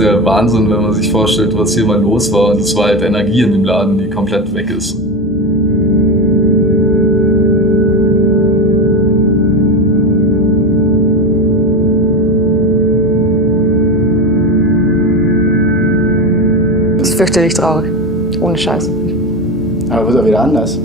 der Wahnsinn, wenn man sich vorstellt, was hier mal los war. Und es war halt Energie in dem Laden, die komplett weg ist. Das ist fürchterlich traurig. Ohne Scheiß. Aber wird er wieder anders.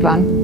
Wann?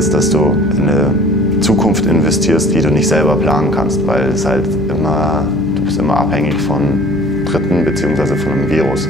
Ist, dass du in eine Zukunft investierst, die du nicht selber planen kannst, weil es halt immer, du bist immer abhängig von Dritten bzw. von einem Virus.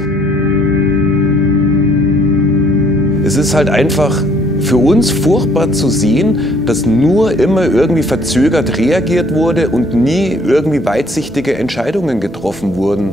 Es ist halt einfach für uns furchtbar zu sehen, dass nur immer irgendwie verzögert reagiert wurde und nie irgendwie weitsichtige Entscheidungen getroffen wurden.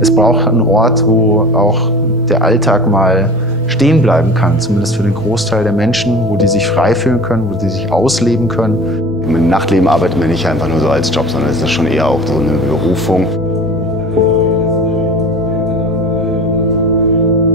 Es braucht einen Ort, wo auch der Alltag mal stehen bleiben kann, zumindest für den Großteil der Menschen, wo die sich frei fühlen können, wo sie sich ausleben können. Im Nachtleben arbeiten wir nicht einfach nur so als Job, sondern es ist schon eher auch so eine Berufung.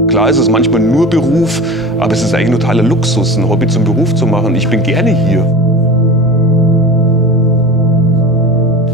Klar ist es manchmal nur Beruf, aber es ist eigentlich ein totaler Luxus, ein Hobby zum Beruf zu machen. Ich bin gerne hier.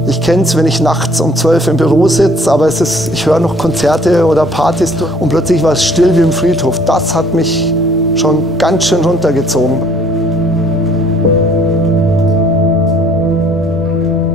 Ich kenne es, wenn ich nachts um 12 im Büro sitze, aber es ist, ich höre noch Konzerte oder Partys und plötzlich war es still wie im Friedhof. Das hat mich schon ganz schön runtergezogen.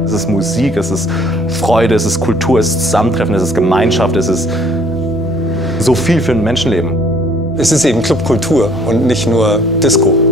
Es ist Musik, es ist Freude, es ist Kultur, es ist Zusammentreffen, es ist Gemeinschaft, es ist so viel für ein Menschenleben. Es ist eben Clubkultur und nicht nur Disco.